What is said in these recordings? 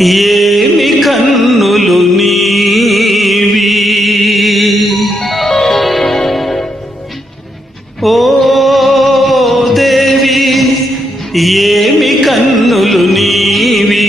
ఏమి కన్నులు నీవి? ఓ దేవి ఏమి కన్నులు నీవి?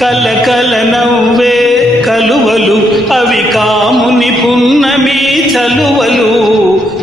కలకల నవ్వే కలువలు అవి కాముని పున్నమి చలువలు.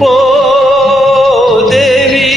ఓ దేవి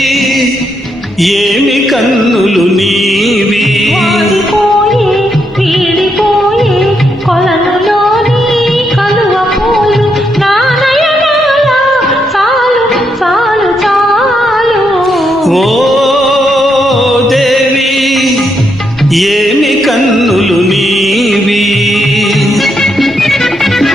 ఏమి కన్నులు నీవి? వాడిపోయే వీడిపోయే కొలనులోని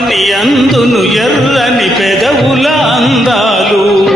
పని అందును ఎర్రని పెదవుల అందాలు.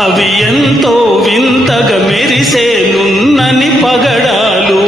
అవి ఎంతో వింతగా మెరిసే నున్నని పగడాలు.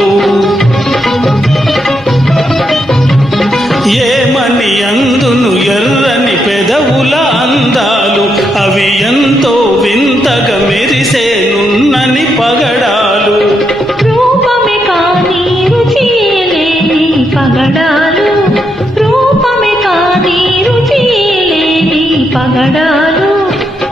ఏమని అందును ఎర్రని పెదవుల అందాలు. అవి ఎంతో వింతగా మెరిసే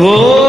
ఓ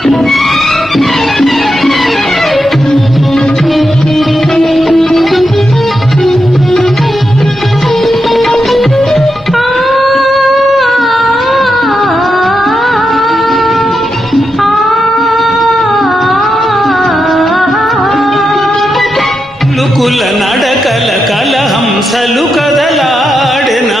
కుల నడకల కలహంసలు కదలాడెనా?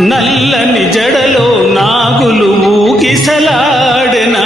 నల్లని జడలో నాగులు ఊగిసలాడెనా?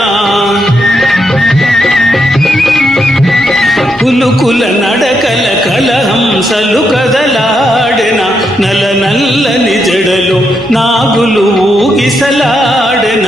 కులుకుల నడకల కలహంసలు కదలాడెన? నల నల్లని జడలు నాగులు ఊగిసలాడెన?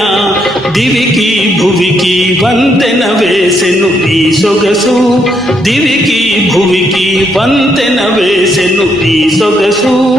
దివికి భువికి వంతెన వేసెను ఈ సొగసు. దివికి భువికి వంతెన వేసెను ఈ సొగసు.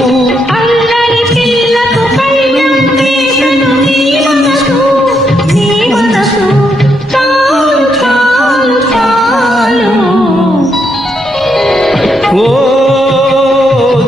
ఓ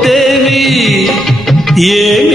దేవి ఏ